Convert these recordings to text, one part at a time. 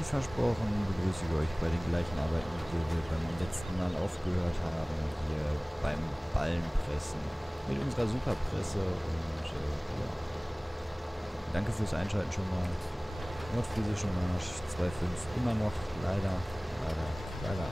Wie versprochen begrüße ich euch bei den gleichen Arbeiten, wo wir beim letzten Mal aufgehört haben, hier beim Ballenpressen mit unserer Superpresse und äh, ja. Danke fürs Einschalten schon mal. Nordfriesische Marsch 2.5 immer noch, leider, leider, leider.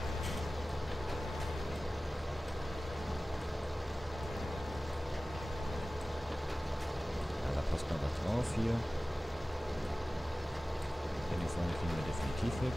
Ja, da passt noch was drauf hier. Hier vorne kriegen wir definitiv weg.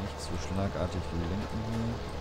Nicht zu schlagartig lenken hier.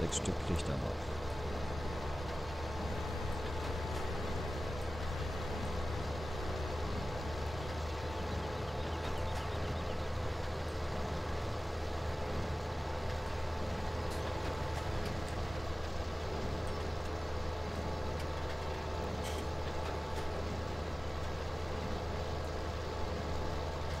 Sechs Stück kriegt er noch.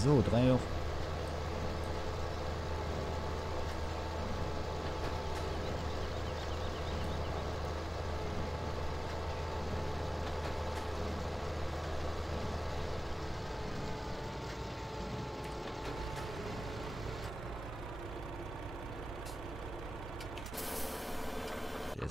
So, drei auf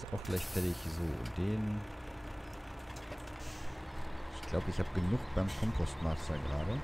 ist auch gleich fertig. So, den... Ich glaube, ich habe genug beim Kompostmaster gerade.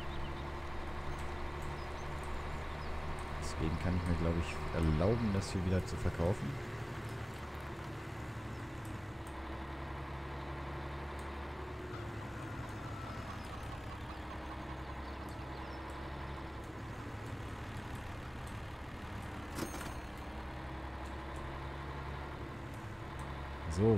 Deswegen kann ich mir, glaube ich, erlauben, das hier wieder zu verkaufen.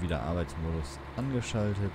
Wieder Arbeitsmodus angeschaltet.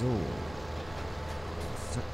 So. Zack.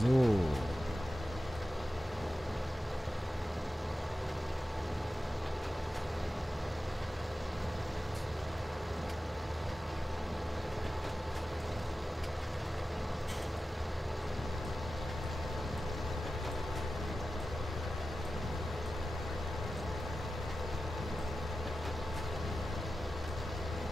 So.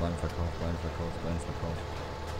Ja, Ballenverkauf, Ballenverkauf, Ballenverkauf.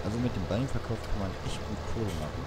Also mit dem Ballenverkauf kann man echt gut Kohle machen.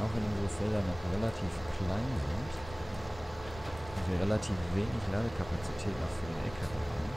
Auch wenn unsere Felder noch relativ klein sind und wir relativ wenig Ladekapazität noch für den LKW haben.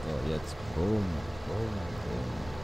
So, jetzt boom, boom, boom.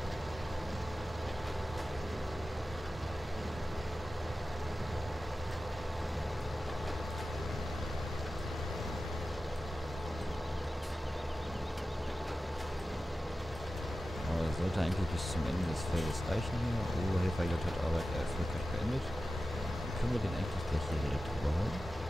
Aber das sollte eigentlich bis zum Ende des Feldes reichen hier. Oh, Helfer J hat Arbeit erfolgreich beendet. Dann können wir den eigentlich gleich hier direkt überholen.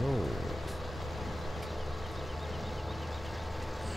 So.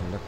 Flack.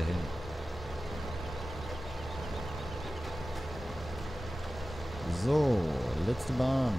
Hin. So, letzte Bahn.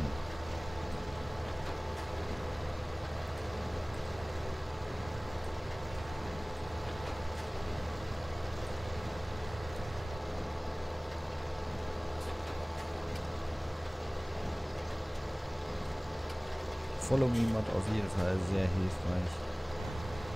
Follow Me Mod auf jeden Fall sehr hilfreich,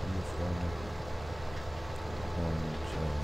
liebe Freunde. Und ähm,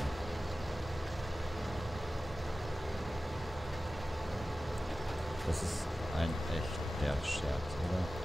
das ist ein echt der Scherz, oder?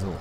So.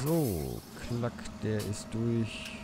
So, klack, der ist durch.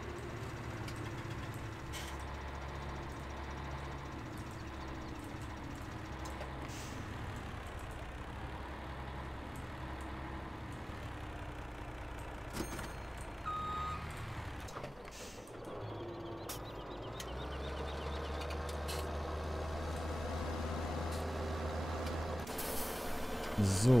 So.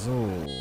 So.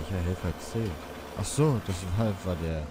Welcher Helfer C? Ach so, das war der.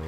So.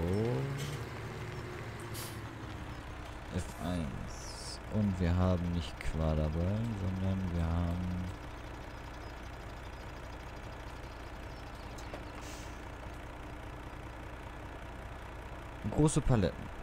F1. Und wir haben nicht Quaderball, sondern wir haben... Große Paletten.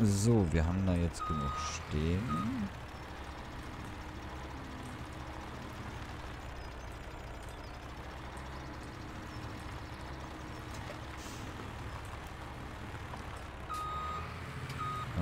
So, wir haben da jetzt genug stehen.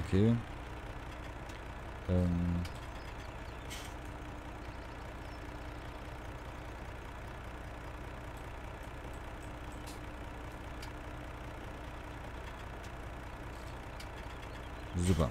Okay. Ähm. Super.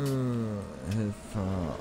Helfer.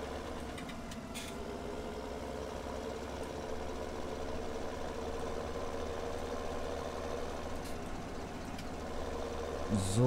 So.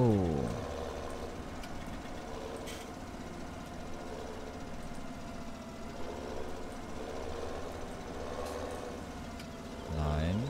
Nein.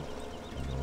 So.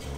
So.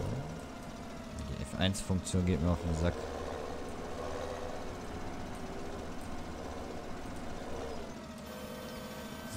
Die F1-Funktion geht mir auf den Sack.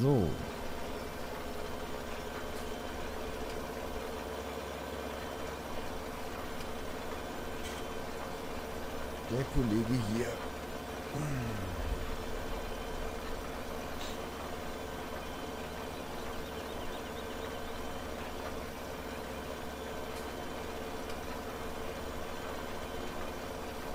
So. Der Kollege hier.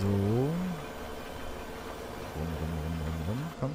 So. Rum, rum, rum, rum, rum. Komm.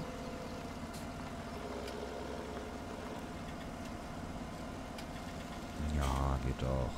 Ja, geht doch.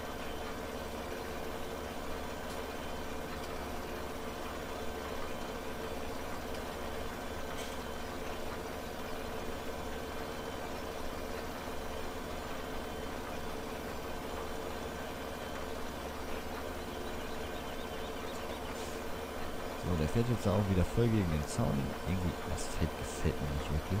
So, der fährt jetzt auch wieder voll gegen den Zaun. Irgendwie, das Feld gefällt mir nicht wirklich.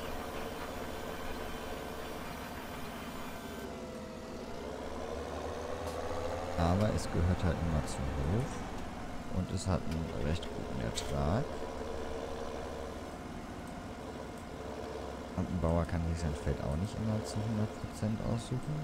Aber es gehört halt immer zum Hof. Und es hat einen recht guten Ertrag. Und ein Bauer kann sich sein Feld auch nicht immer zu 100% aussuchen.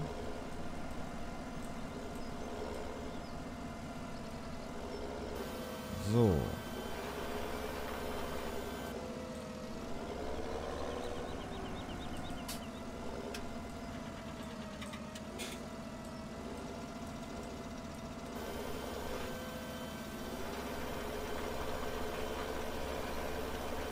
So.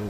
So.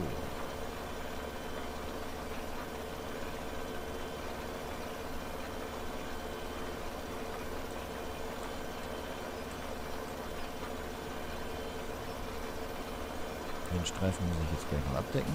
Den Streifen muss ich jetzt gleich mal abdecken.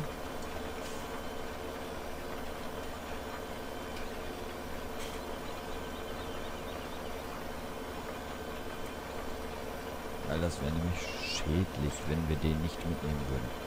Weil das wäre nämlich schädlich, wenn wir den nicht mitnehmen würden.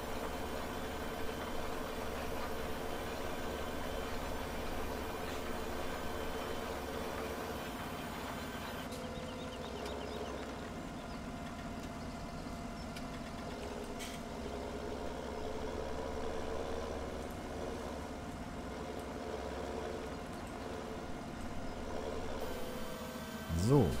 So.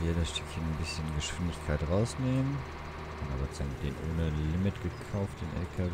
Hier das Stückchen ein bisschen Geschwindigkeit rausnehmen. Haben aber jetzt den ohne Limit gekauft, den LKW.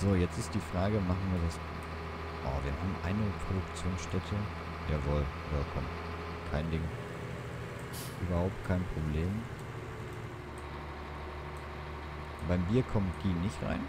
So, jetzt ist die Frage, machen wir das... Oh, wir haben eine Produktionsstätte. Jawohl, ja. Kein Ding. Überhaupt kein Problem. Beim Bier kommt die nicht rein.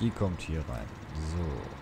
Die kommt hier rein. So.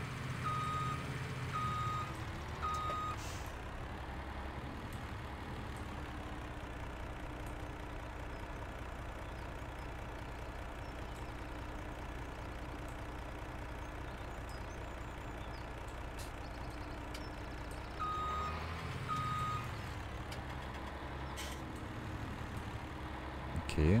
Okay.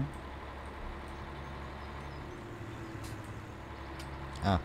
Ah.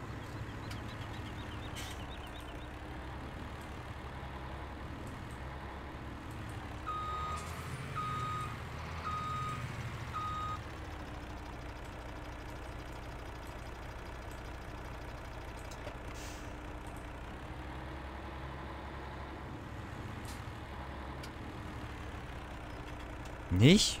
Nicht?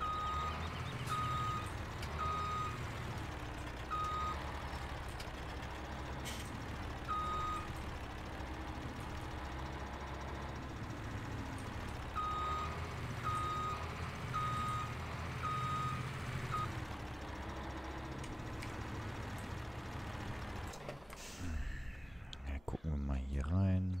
Ja, gucken wir mal hier rein.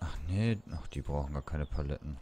Ach nee, ach, die brauchen gar keine Paletten.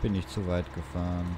Bin ich zu weit gefahren.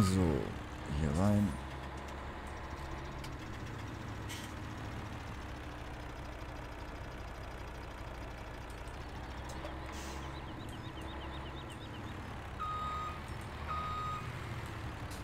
So, hier rein.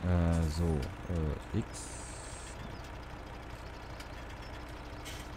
Äh, so, äh, X,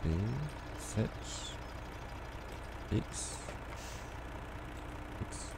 B, Z, X, X.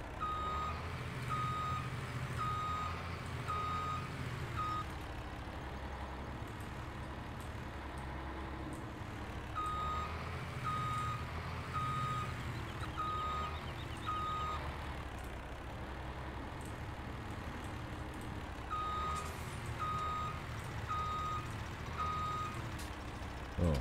So.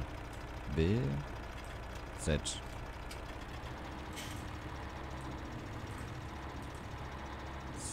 B. Z.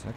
Zack.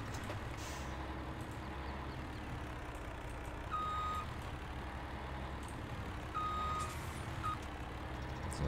So,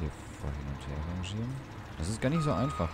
hier vor hin und her rangieren. Das ist gar nicht so einfach.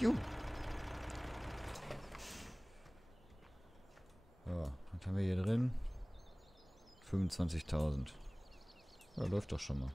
Jo. So, was haben wir hier drin? 25.000. Ja, läuft doch schon mal.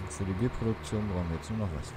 Und Für die Bierproduktion brauchen wir jetzt nur noch was.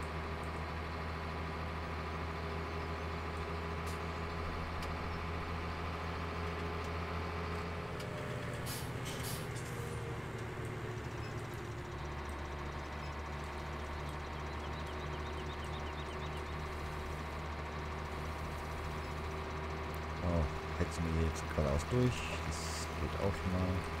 Oh, hetzen wir hier jetzt geradeaus durch. Das geht auch schon mal.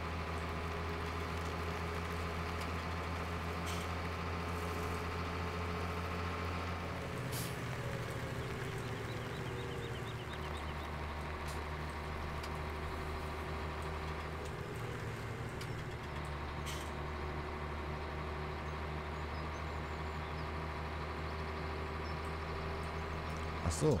Ach so.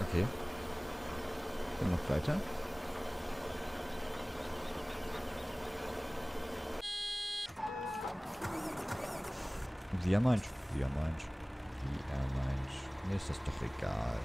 Okay. Dann noch weiter. Wie er meint. Wie er meint. Wie er meint. Mir ist das doch egal.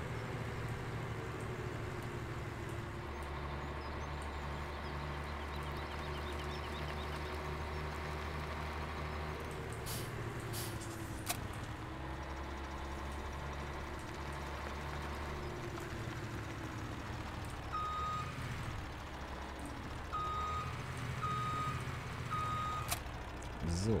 So.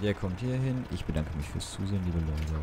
Der kommt hier hin. Ich bedanke mich fürs Zusehen, liebe Leute.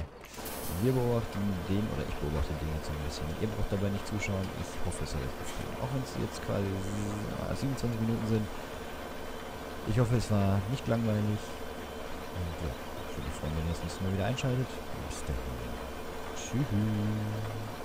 Wir beobachten den, oder ich beobachte den jetzt ein bisschen. Ihr braucht dabei nicht zuschauen. Ich hoffe, es hat euch gefallen. Auch wenn es jetzt quasi 27 Minuten sind. Ich hoffe, es war nicht langweilig. Und ja, ich würde mich freuen, wenn ihr das nächste Mal wieder einschaltet. Bis dahin. Tschüss.